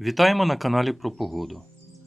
Вітаємо на каналі про погоду.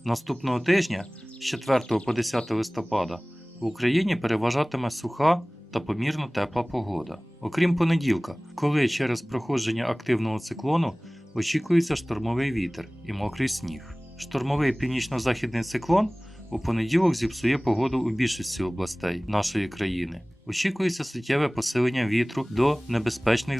Наступного тижня з 4 по 10 листопада в Україні переважатиме суха та помірно тепла погода. Окрім понеділка, коли через проходження активного циклону очікується штормовий вітер і мокрий сніг. Штормовий північно-західний циклон у понеділок зіпсує погоду у більшості областей нашої країни. Очікується суттєве посилення вітру до небезпечних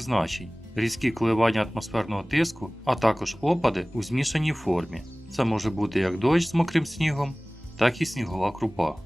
значень, різкі коливання атмосферного тиску, а також опади у змішаній формі. Це може бути як дощ з мокрим снігом, так і снігова крупа.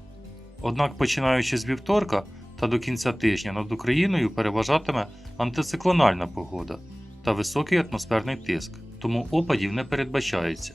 Однак, починаючи з вівторка та до кінця тижня над Україною переважатиме антициклональна погода та високий атмосферний тиск, тому опадів не передбачається.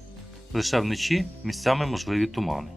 Лише вночі місцями можливі тумани.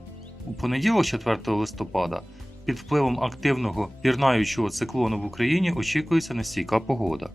У понеділок, 4 листопада, під впливом активного пірнаючого циклону в Україні очікується нестійка погода.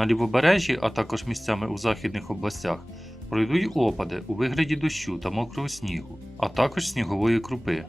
На лівобережжі, а також місцями у західних областях, пройдуть опади у вигляді дощу та мокрого снігу, а також снігової крупи.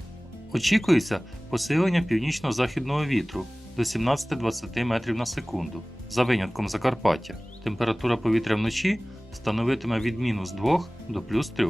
Очікується посилення північно-західного вітру до 17-20 метрів на секунду, за винятком Закарпаття. Температура повітря вночі становитиме від мінус 2 до плюс 3,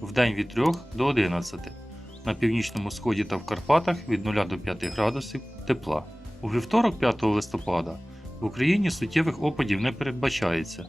вдень від 3 до 11, на північному сході та в Карпатах від 0 до 5 градусів тепла. У вівторок 5 листопада в Україні суттєвих опадів не передбачається.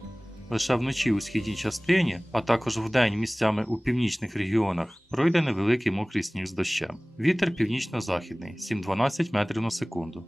Лише вночі у східній частині, а також вдень місцями у північних регіонах пройде невеликий мокрий сніг з дощем. Вітер північно-західний 7-12 метрів на секунду.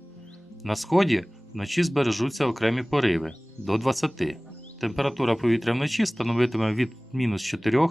На сході вночі збережуться окремі пориви до 20. Температура повітря вночі становитиме від мінус 4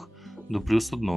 до плюс 1.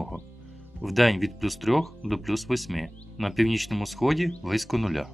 Вдень від плюс 3 до плюс 8. На північному сході близько нуля.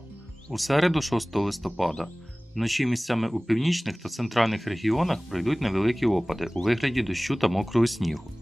У середу 6 листопада Вночі місцями у північних та центральних регіонах пройдуть невеликі опади у вигляді дощу та мокрого снігу.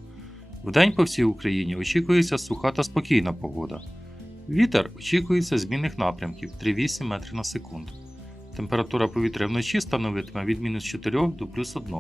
Вдень по всій Україні очікується суха та спокійна погода. Вітер очікується змінних напрямків 3-8 метрів на секунду. Температура повітря вночі становитиме від мінус 4 до плюс 1,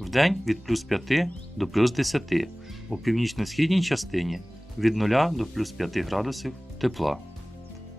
вдень від плюс 5 до плюс 10, у північно-східній частині від 0 до плюс 5 градусів тепла.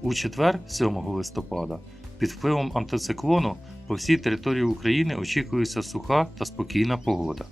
У четвер, 7 листопада, під впливом антициклону по всій території України очікується суха та спокійна погода.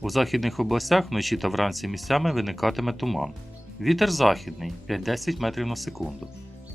У західних областях вночі та вранці місцями виникатиме туман. Вітер західний 5-10 метрів на секунду.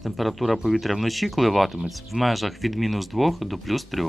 Температура повітря вночі коливатиметься в межах від мінус 2 до плюс 3,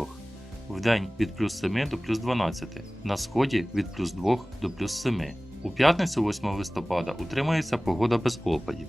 вдень від плюс 7 до плюс 12, на сході від плюс 2 до плюс 7. У п'ятницю 8 листопада утримається погода без опадів.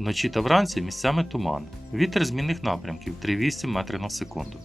Вночі та вранці місцями туман. Вітер змінних напрямків 3-8 метрів на секунду.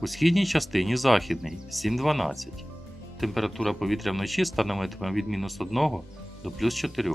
У східній частині західний 7-12. Температура повітря вночі становитиме від мінус 1 до плюс 4.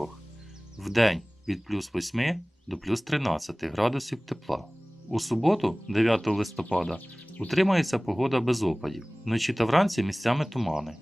Вдень від плюс 8 до плюс 13 градусів тепла. У суботу, 9 листопада, утримається погода без опадів. Вночі та вранці місцями тумани.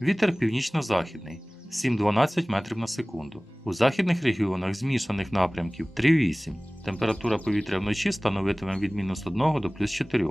Вітер північно-західний 7-12 метрів на секунду. У західних регіонах змішаних напрямків 3-8. Температура повітря вночі становитиме від мінус 1 до плюс 4,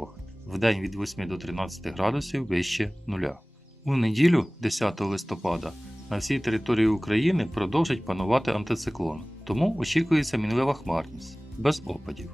вдень від 8 до 13 градусів вище нуля. У неділю, 10 листопада, на всій території України продовжить панувати антициклон, тому очікується мінлива хмарність, без опадів.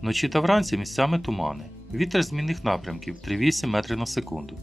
Вночі та вранці місцями тумани. Вітер змінних напрямків 3-8 метрів на секунду.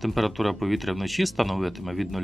Температура повітря вночі становитиме від 0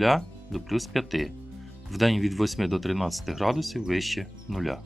до плюс 5, вдень від 8 до 13 градусів вище нуля.